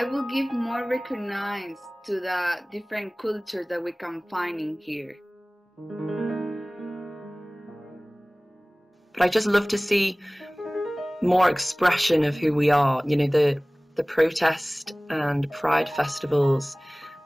I will give more recognize to the different culture that we can find in here. But I just love to see more expression of who we are. You know, the the protest and pride festivals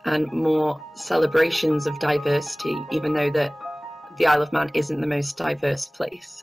and more celebrations of diversity, even though that the Isle of Man isn't the most diverse place.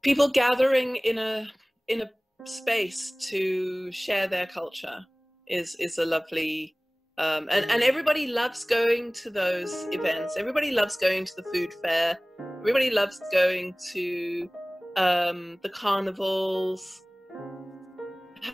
People gathering in a in a space to share their culture is is a lovely um, and, and everybody loves going to those events. Everybody loves going to the food fair. Everybody loves going to um, the carnivals.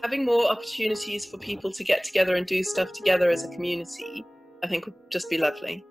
Having more opportunities for people to get together and do stuff together as a community, I think would just be lovely.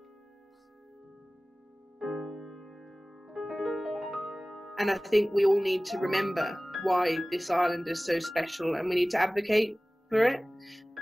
And I think we all need to remember why this island is so special and we need to advocate for it.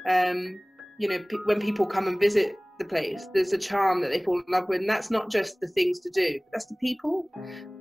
Um, you know, when people come and visit the place, there's a charm that they fall in love with, and that's not just the things to do, that's the people.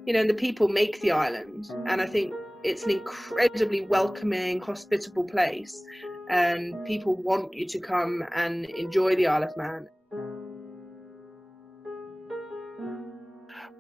You know, and the people make the island, and I think it's an incredibly welcoming, hospitable place. And people want you to come and enjoy the Isle of Man.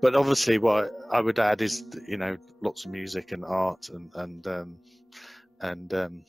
But obviously, what I would add is, you know, lots of music and art, and and um, and um,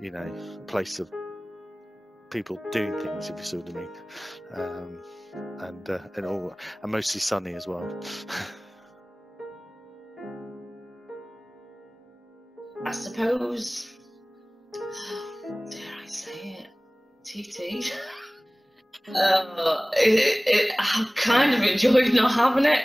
you know, place of people doing things, if you see what I mean, um, and uh, and all, and mostly sunny as well. I suppose, dare I say it, TT. uh, it, it, I've kind of enjoyed not having it.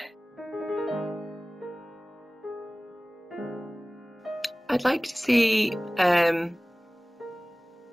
I'd like to see um,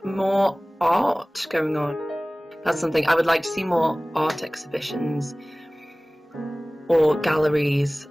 more art going on. That's something I would like to see more art exhibitions or galleries.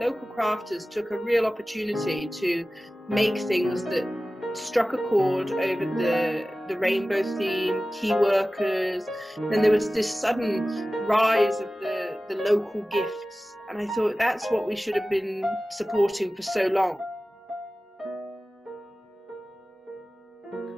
Local crafters took a real opportunity to make things that struck a chord over the the rainbow theme, key workers. Then there was this sudden rise of the, the local gifts. And I thought that's what we should have been supporting for so long.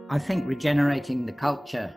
I think regenerating the culture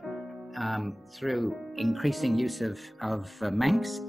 um, through increasing use of, of uh, Manx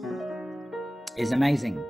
is amazing.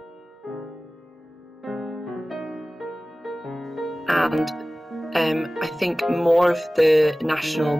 And um, I think more of the national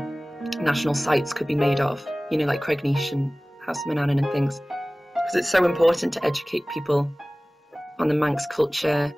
national sites could be made of, you know, like Cregneash and House of Manannan and things, because it's so important to educate people on the Manx culture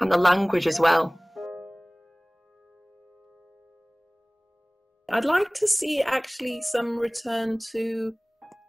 and the language as well. I'd like to see actually some return to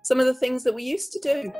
some of the things that we used to do.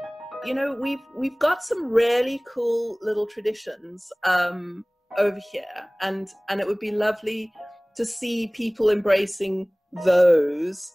You know, we've we've got some really cool little traditions um, over here, and and it would be lovely to see people embracing those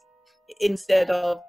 instead of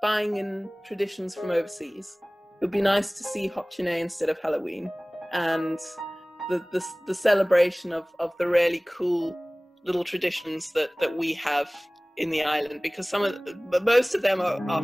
buying in traditions from overseas. It would be nice to see Hop-tu-Naa instead of Halloween, and the the, the celebration of of the really cool little traditions that that we have in the island because some of but most of them are, are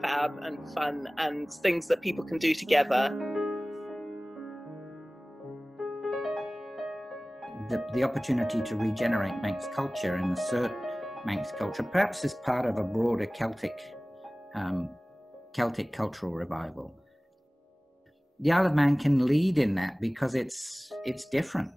fab and fun and things that people can do together the, the opportunity to regenerate Manx culture and assert Manx culture, perhaps as part of a broader Celtic um, Celtic cultural revival. The Isle of Man can lead in that because it's it's different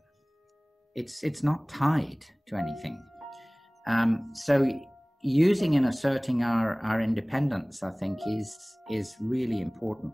it's it's not tied to anything. Um, so using and asserting our, our independence, I think, is is really important.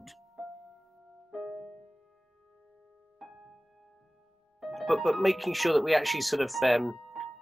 But but making sure that we actually sort of um,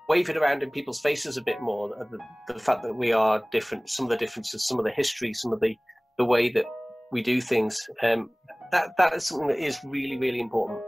wave it around in people's faces a bit more. The, the fact that we are different, some of the differences, some of the history, some of the the way that we do things. Um, that that is something that is really really important.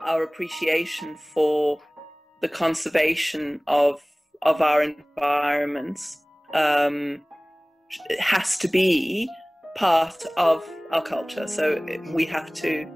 our appreciation for the conservation of of our environments um, has to be part of our culture. So we have to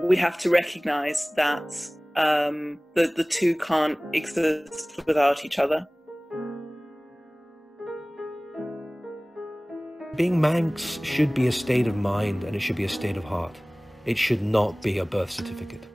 we have to recognise that um, the the two can't exist without each other. Being Manx should be a state of mind and it should be a state of heart. It should not be a birth certificate.